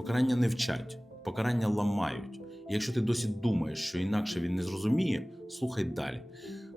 Покарання не вчать, покарання ламають. І якщо ти досі думаєш, що інакше він не зрозуміє, слухай далі.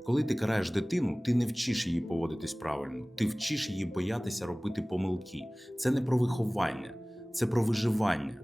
Коли ти караєш дитину, ти не вчиш її поводитись правильно, ти вчиш її боятися робити помилки. Це не про виховання, це про виживання.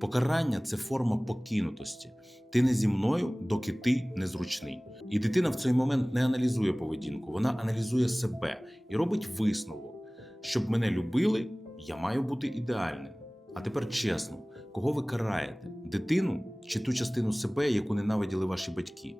Покарання це форма покинутості. Ти не зі мною, доки ти незручний. І дитина в цей момент не аналізує поведінку, вона аналізує себе і робить висновок. Щоб мене любили, я маю бути ідеальним. А тепер чесно, кого ви караєте? Дитину чи ту частину себе, яку ненавиділи ваші батьки?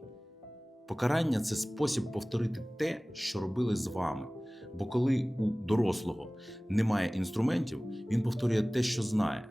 Покарання це спосіб повторити те, що робили з вами. Бо коли у дорослого немає інструментів, він повторює те, що знає.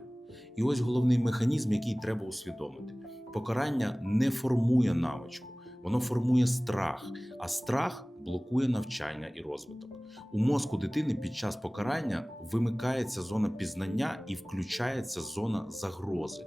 І ось головний механізм, який треба усвідомити: покарання не формує навичку, воно формує страх, а страх блокує навчання і розвиток. У мозку дитини під час покарання вимикається зона пізнання і включається зона загрози.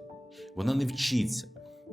Вона не вчиться,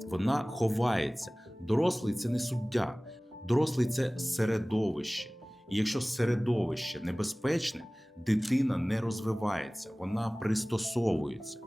вона ховається. Дорослий це не суддя, дорослий це середовище. І якщо середовище небезпечне, дитина не розвивається, вона пристосовується,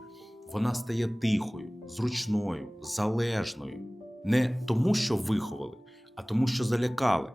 вона стає тихою, зручною, залежною. Не тому, що виховали, а тому, що залякали.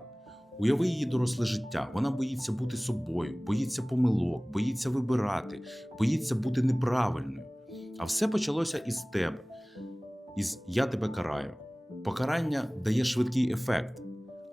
Уяви її доросле життя. Вона боїться бути собою, боїться помилок, боїться вибирати, боїться бути неправильною. А все почалося із тебе, із я тебе караю. Покарання дає швидкий ефект,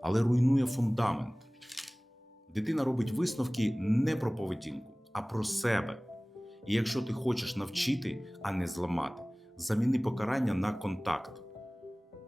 але руйнує фундамент. Дитина робить висновки не про поведінку, а про себе. І якщо ти хочеш навчити, а не зламати, заміни покарання на контакт,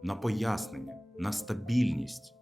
на пояснення, на стабільність.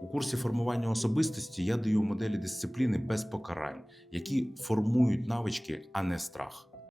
У курсі формування особистості я даю моделі дисципліни без покарань, які формують навички, а не страх.